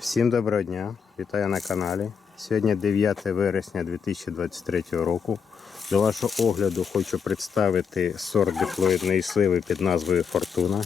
Всім доброго дня! Вітаю на каналі. Сьогодні 9 вересня 2023 року. До вашого огляду хочу представити сорт диплоїдної сливи під назвою Фортуна.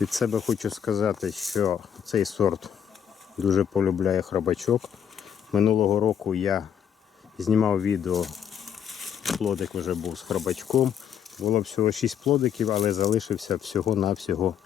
Від себе хочу сказати, що цей сорт дуже полюбляє хробачок. Минулого року я знімав відео, плодик вже був з хробачком. Було всього 6 плодиків, але залишився всього-навсього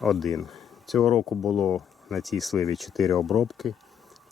один. Цього року було на цій сливі 4 обробки.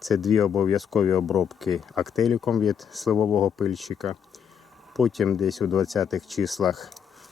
Це дві обов'язкові обробки актеліком від сливового пильщика. Потім десь у 20-х числах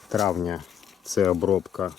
травня це обробка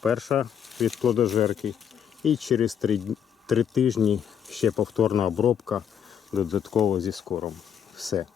перша від плодожерки. І через 3, 3 тижні ще повторна обробка додатково зі скором. Все.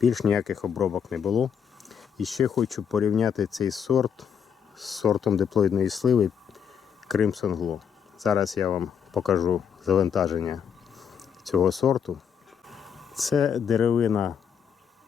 Більш ніяких обробок не було. І ще хочу порівняти цей сорт з сортом диплоїдної сливи Crimson Glow. Зараз я вам покажу завантаження цього сорту. Це деревина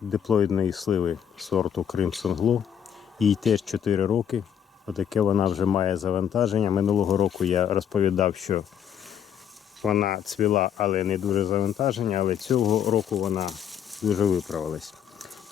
диплоїдної сливи сорту Crimson Glow. Їй теж 4 роки. Отаке вона вже має завантаження. Минулого року я розповідав, що вона цвіла, але не дуже завантаження, але цього року вона дуже виправилась.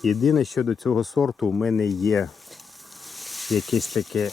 Єдине, що до цього сорту у мене є якесь таке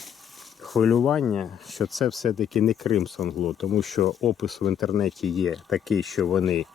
хвилювання, що це все-таки не Crimson Glow, тому що опис в інтернеті є такий, що вони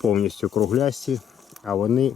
повністю круглясті, а вони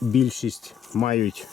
більшість мають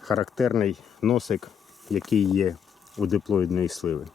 характерний носик, який є у диплоїдної сливи.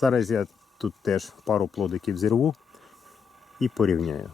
Зараз я тут теж пару плодиків зірву і порівняю.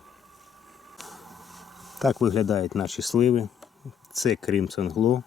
Так виглядають наші сливи. Це Crimson Glow,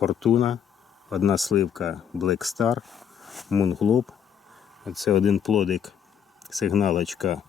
Fortuna, одна сливка Black Star, Moon Globe. Це один плодик, сигналочка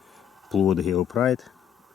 плод Geopride.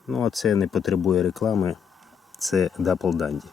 Ну, а це не потребує реклами. Це Dapple Dandy.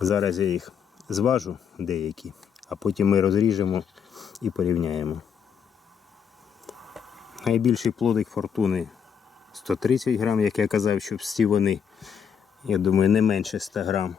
Зараз я їх зважу деякі, а потім ми розріжемо і порівняємо. Найбільший плодик фортуни 130 грам, як я казав, що всі вони, я думаю, не менше 100 грам.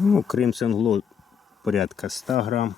Ну, Crimson Glow порядка 100 грам.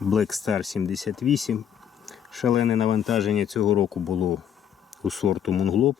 Black Star 78. Шалене навантаження цього року було у сорту Moonglobe.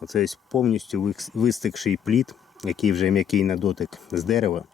Оце повністю вис- вистигший плід, який вже м'який на дотик з дерева.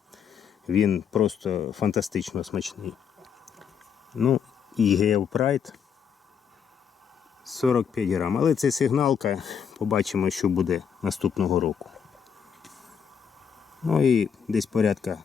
Він просто фантастично смачний. Ну і Geo Pride 45 грам. Але це сигналка. Побачимо, що буде наступного року. Ну і десь порядка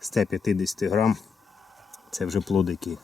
150 грам. Це вже плодики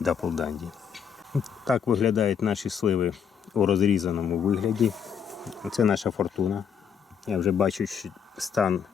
Dandy. Так виглядають наші сливи у розрізаному вигляді. Це наша фортуна. Я вже бачу що стан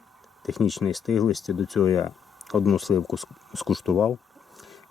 технічної стиглості. До цього я одну сливку скуштував.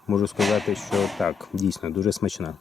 Можу сказати, що так, дійсно дуже смачна.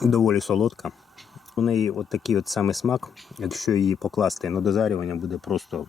Доволі солодка. У неї от такий от саме смак, якщо її покласти на дозарювання, буде просто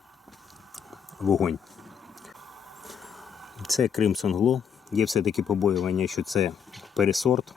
вогонь. Це Crimson Glow. Є все-таки побоювання, що це пересорт.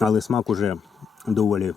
Але смак уже доволі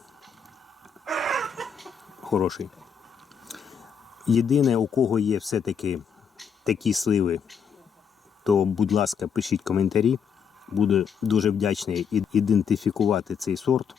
хороший. Єдине, у кого є все-таки такі сливи, то, будь ласка, пишіть коментарі. Буду дуже вдячний ідентифікувати цей сорт,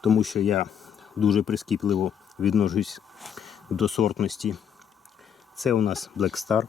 тому що я дуже прискіпливо відношусь до сортності. Це у нас Black Star.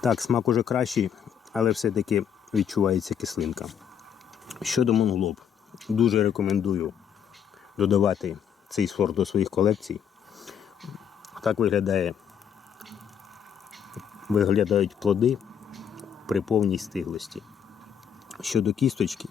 Так, смак уже кращий, але все-таки відчувається кислинка. Щодо Монглоб, дуже рекомендую додавати цей сорт до своїх колекцій. Так виглядає, виглядають плоди при повній стиглості. Щодо кісточки,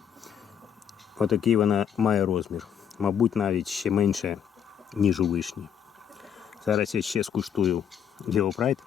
отакий вона має розмір. Мабуть, навіть ще менше, ніж у вишні. Зараз я ще скуштую Geopride.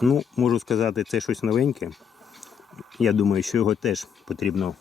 Ну, можу сказати, це щось новеньке. Я думаю, що його теж потрібно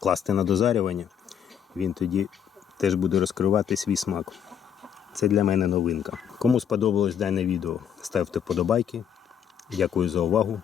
класти на дозарювання. Він тоді теж буду розкривати свій смак. Це для мене новинка. Кому сподобалось дане відео, ставте вподобайки. Дякую за увагу.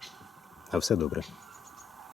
На все добре.